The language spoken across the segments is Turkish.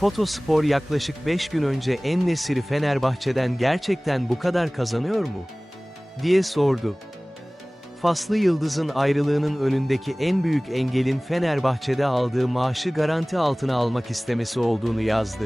Fotospor yaklaşık 5 gün önce En-Nesyri Fenerbahçe'den gerçekten bu kadar kazanıyor mu? diye sordu. Faslı Yıldız'ın ayrılığının önündeki en büyük engelin Fenerbahçe'de aldığı maaşı garanti altına almak istemesi olduğunu yazdı.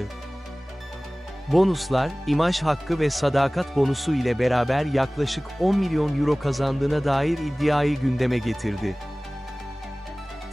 Bonuslar, imaj hakkı ve sadakat bonusu ile beraber yaklaşık 10 milyon euro kazandığına dair iddiayı gündeme getirdi.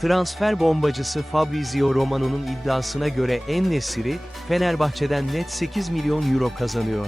Transfer bombacısı Fabrizio Romano'nun iddiasına göre En-Nesyri, Fenerbahçe'den net 8 milyon euro kazanıyor.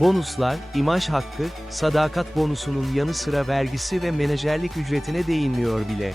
Bonuslar, imaj hakkı, sadakat bonusunun yanı sıra vergisi ve menajerlik ücretine değinmiyor bile.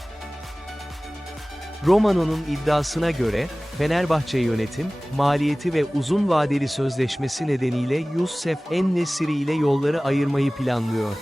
Romano'nun iddiasına göre, Fenerbahçe yönetim, maliyeti ve uzun vadeli sözleşmesi nedeniyle Youssef En-Nesyri ile yolları ayırmayı planlıyor.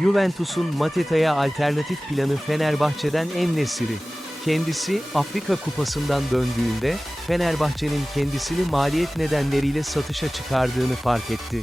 Juventus'un Mateta'ya alternatif planı Fenerbahçe'den En-Nesyri. Kendisi, Afrika Kupası'ndan döndüğünde, Fenerbahçe'nin kendisini maliyet nedenleriyle satışa çıkardığını fark etti.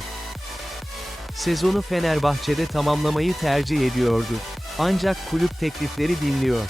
Sezonu Fenerbahçe'de tamamlamayı tercih ediyordu. Ancak kulüp teklifleri dinliyor.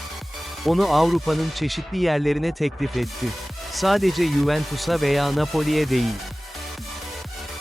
Onu Avrupa'nın çeşitli yerlerine teklif etti. Sadece Juventus'a veya Napoli'ye değil.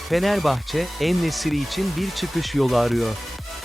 Fenerbahçe, En-Nesyri için bir çıkış yolu arıyor.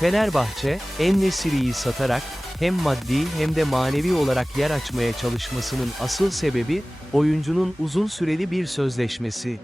Fenerbahçe, En-Nesyri'yi satarak, hem maddi hem de manevi olarak yer açmaya çalışmasının asıl sebebi, oyuncunun uzun süreli bir sözleşmesi.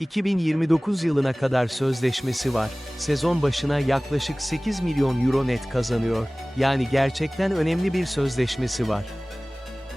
2029 yılına kadar sözleşmesi var. Sezon başına yaklaşık 8 milyon euro net kazanıyor. Yani gerçekten önemli bir sözleşmesi var.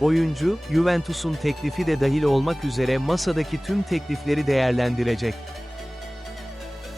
Oyuncu, Juventus'un teklifi de dahil olmak üzere masadaki tüm teklifleri değerlendirecek.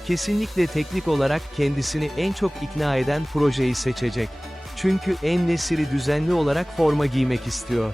Kesinlikle teknik olarak kendisini en çok ikna eden projeyi seçecek. Çünkü En-Nesyri düzenli olarak forma giymek istiyor.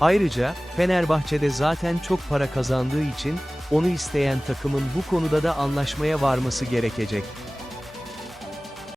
Ayrıca, Fenerbahçe'de zaten çok para kazandığı için, onu isteyen takımın bu konuda da anlaşmaya varması gerekecek.